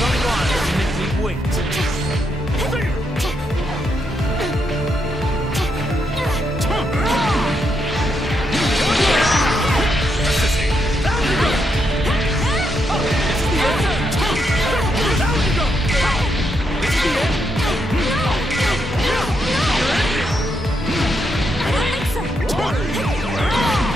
unwise to make me wait.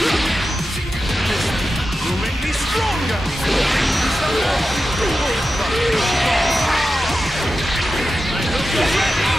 Let's! Yes!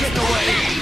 getting away.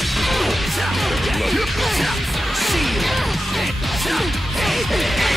See you.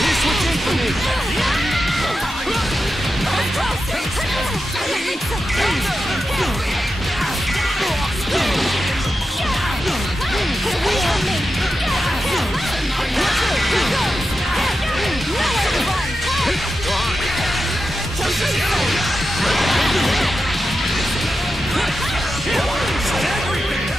This would take for me.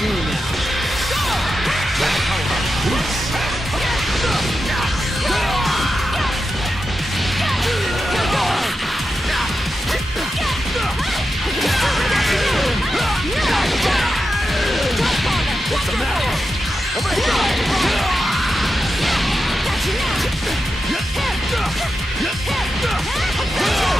You now.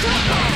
Going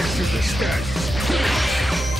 This is the status.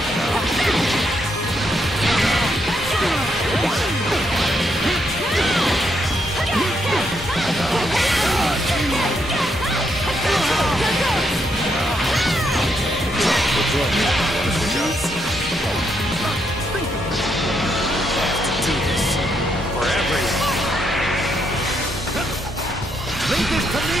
to me!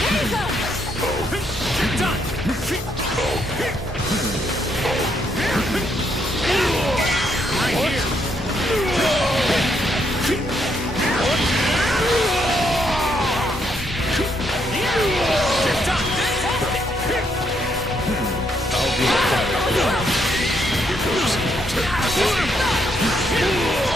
Let me go! Done!